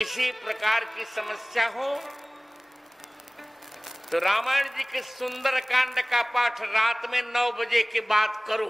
किसी प्रकार की समस्या हो तो रामायण जी के सुंदर कांड का पाठ रात में नौ बजे के बाद करो।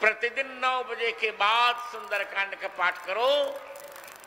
प्रतिदिन नौ बजे के बाद सुंदर कांड का पाठ करो।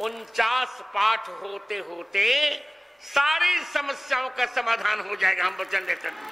उनचास पाठ होते होते सारी समस्याओं का समाधान हो जाएगा, हम वचन देते हैं।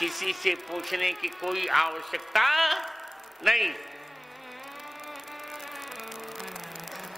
किसी से पूछने की कोई आवश्यकता नहीं।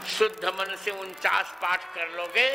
शुद्ध मन से उनचास पाठ कर लोगे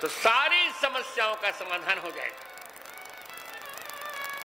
तो सारी समस्याओं का समाधान हो जाएगा।